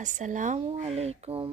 আসসালামু আলাইকুম।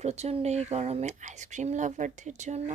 প্রচণ্ড এই গরমে আইসক্রিম লাভারদের জন্য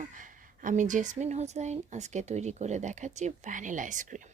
আমি জেসমিন হোসাইন আজকে তৈরি করে দেখাচ্ছি ভ্যানিলা আইসক্রিম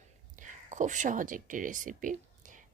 খুব সহজ একটি রেসিপি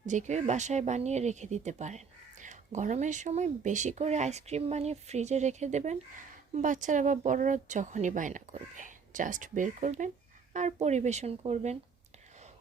যে কেউ বাসায় বানিয়ে রেখে দিতে পারেন। গরমের সময় বেশি করে আইসক্রিম বানিয়ে ফ্রিজে রেখে দেবেন, বাচ্চারা বা বড়রা যখনই বায়না করবে জাস্ট বের করবেন আর পরিবেশন করবেন।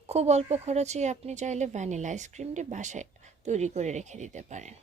খুব অল্প খরচেই আপনি চাইলে ভ্যানিলা আইসক্রিমটি বাসায় তৈরি করে রেখে দিতে পারেন।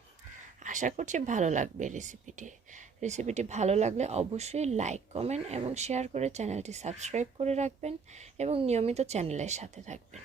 আশা করছি ভালো লাগবে রেসিপিটি। রেসিপিটি ভালো লাগলে অবশ্যই লাইক, কমেন্ট এবং শেয়ার করে চ্যানেলটি সাবস্ক্রাইব করে রাখবেন এবং নিয়মিত চ্যানেলের সাথে থাকবেন।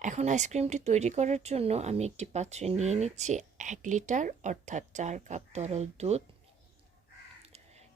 এখন আইসক্রিমটি তৈরি করার জন্য আমি একটি পাত্রে নিয়ে নিচ্ছি এক লিটার, অর্থাৎ চার কাপ তরল দুধ।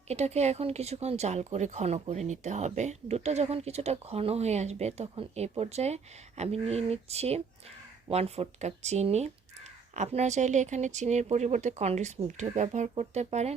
এটাকে এখন কিছুক্ষণ জাল করে ঘন করে নিতে হবে। দুধটা যখন কিছুটা ঘন হয়ে আসবে, তখন এ পর্যায়ে আমি নিয়ে নিচ্ছি ওয়ান ফোর্থ কাপ চিনি। আপনারা চাইলে এখানে চিনির পরিবর্তে কন্ডেন্স মিল্কটিও ব্যবহার করতে পারেন।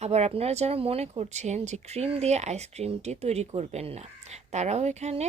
আবার আপনারা যারা মনে করছেন যে ক্রিম দিয়ে আইসক্রিমটি তৈরি করবেন না, তারাও এখানে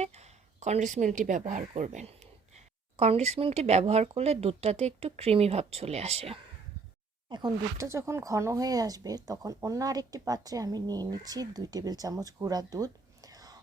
কন্ডেন্স মিল্কটি ব্যবহার করবেন। কন্ডেন্স মিল্কটি ব্যবহার করলে দুধটাতে একটু ক্রিমি ভাব চলে আসে। এখন দুধটা যখন ঘন হয়ে আসবে, তখন অন্য আরেকটি পাত্রে আমি নিয়ে নিচ্ছি দুই টেবিল চামচ গুঁড়া দুধ।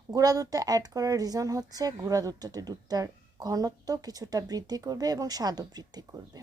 গুঁড়া দুধটা অ্যাড করার রিজন হচ্ছে গুঁড়া দুধটাতে দুধটার ঘনত্ব কিছুটা বৃদ্ধি করবে এবং স্বাদও বৃদ্ধি করবে।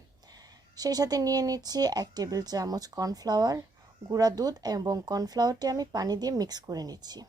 সেই সাথে নিয়ে নিচ্ছি এক টেবিল চামচ কর্নফ্লাওয়ার গুঁড়া দুধ এবং কর্নফ্লাওয়ারটি আমি পানি দিয়ে মিক্স করে নিচ্ছি।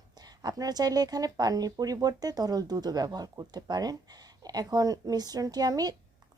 আপনারা চাইলে এখানে পানির পরিবর্তে তরল দুধও ব্যবহার করতে পারেন। এখন মিশ্রণটি আমি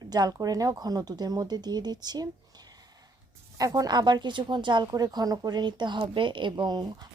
জাল করে নেওয়া ঘন দুধের মধ্যে দিয়ে দিচ্ছি। এখন আবার কিছুক্ষণ জাল করে ঘন করে নিতে হবে এবং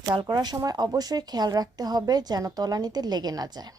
জাল করার সময় অবশ্যই খেয়াল রাখতে হবে যেন তলানিতে লেগে না যায়।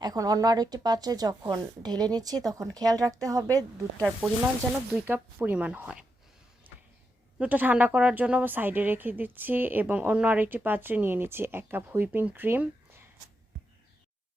এখন অন্য আরও একটি পাত্রে যখন ঢেলে নিচ্ছি, তখন খেয়াল রাখতে হবে দুধটার পরিমাণ যেন দুই কাপ পরিমাণ হয়। দুধটা ঠান্ডা করার জন্য সাইডে রেখে দিচ্ছি এবং অন্য আরেকটি পাত্রে নিয়ে নিচ্ছি এক কাপ হুইপিং ক্রিম।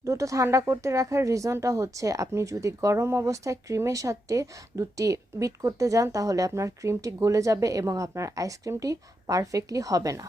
দুধটা ঠান্ডা করতে রাখার রিজনটা হচ্ছে, আপনি যদি গরম অবস্থায় ক্রিমের সাথে দুধটি বিট করতে যান, তাহলে আপনার ক্রিমটি গলে যাবে এবং আপনার আইসক্রিমটি পারফেক্টলি হবে না।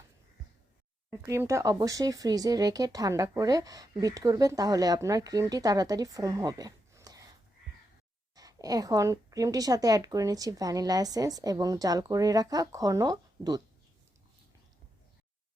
ক্রিমটা অবশ্যই ফ্রিজে রেখে ঠান্ডা করে বিট করবেন, তাহলে আপনার ক্রিমটি তাড়াতাড়ি ফোম হবে। এখন ক্রিমটির সাথে অ্যাড করে নিচ্ছি ভ্যানিলা এসেন্স এবং জাল করে রাখা ঘন দুধ।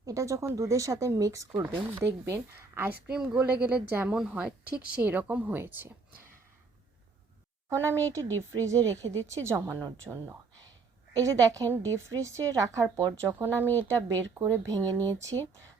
এটা যখন দুধের সাথে মিক্স করবেন, দেখবেন আইসক্রিম গলে গেলে যেমন হয়, ঠিক সেই রকম হয়েছে। এখন আমি এটি ডিপ ফ্রিজে রেখে দিচ্ছি জমানোর জন্য। এই যে দেখেন ডিপ ফ্রিজে রাখার পর যখন আমি এটা বের করে ভেঙে নিয়েছি,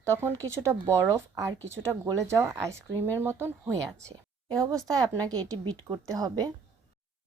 তখন কিছুটা বরফ আর কিছুটা গলে যাওয়া আইসক্রিমের মতন হয়ে আছে। এ অবস্থায় আপনাকে এটি বিট করতে হবে।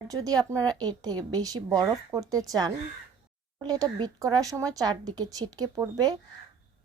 আর যদি আপনারা এর থেকে বেশি বরফ করতে চান, তাহলে এটা বিট করার সময় চারদিকে ছিটকে পড়বে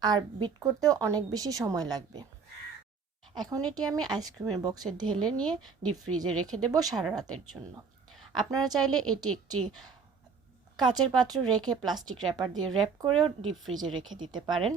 আর বিট করতেও অনেক বেশি সময় লাগবে। এখন এটি আমি আইসক্রিমের বক্সে ঢেলে নিয়ে ডিপ ফ্রিজে রেখে দেব সারা রাতের জন্য। আপনারা চাইলে এটি একটি কাচের পাত্র রেখে প্লাস্টিক র্যাপার দিয়ে র্যাপ করেও ডিপ ফ্রিজে রেখে দিতে পারেন।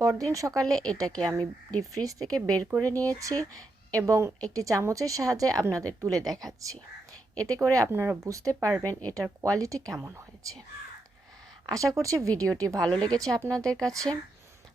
পরদিন সকালে এটাকে আমি ডিপ ফ্রিজ থেকে বের করে নিয়েছি এবং একটি চামচের সাহায্যে আপনাদের তুলে দেখাচ্ছি। এতে করে আপনারা বুঝতে পারবেন এটার কোয়ালিটি কেমন হয়েছে। আশা করছি ভিডিওটি ভালো লেগেছে আপনাদের কাছে।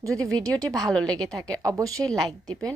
যদি ভিডিওটি ভালো লেগে থাকে, অবশ্যই লাইক দিবেন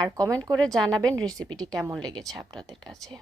আর কমেন্ট করে জানাবেন রেসিপিটি কেমন লেগেছে আপনাদের কাছে।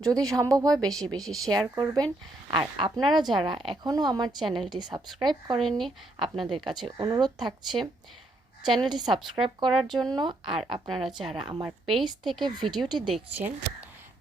যদি সম্ভব হয়, বেশি বেশি শেয়ার করবেন। আর আপনারা যারা এখনও আমার চ্যানেলটি সাবস্ক্রাইব করেননি, আপনাদের কাছে অনুরোধ থাকছে চ্যানেলটি সাবস্ক্রাইব করার জন্য। আর আপনারা যারা আমার পেজ থেকে ভিডিওটি দেখছেন,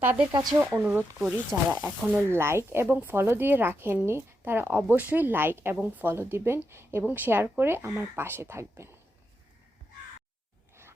তাদের কাছেও অনুরোধ করি, যারা এখনও লাইক এবং ফলো দিয়ে রাখেননি তারা অবশ্যই লাইক এবং ফলো দিবেন এবং শেয়ার করে আমার পাশে থাকবেন।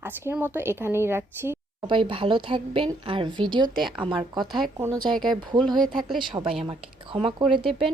আজকের মতো এখানেই রাখছি। সবাই ভালো থাকবেন আর ভিডিওতে আমার কথায় কোনো জায়গায় ভুল হয়ে থাকলে সবাই আমাকে ক্ষমা করে দেবেন।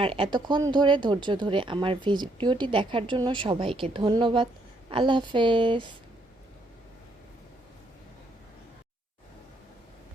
আর এতক্ষণ ধরে ধৈর্য ধরে আমার ভিডিওটি দেখার জন্য সবাইকে ধন্যবাদ। আল্লাহ হাফেজ।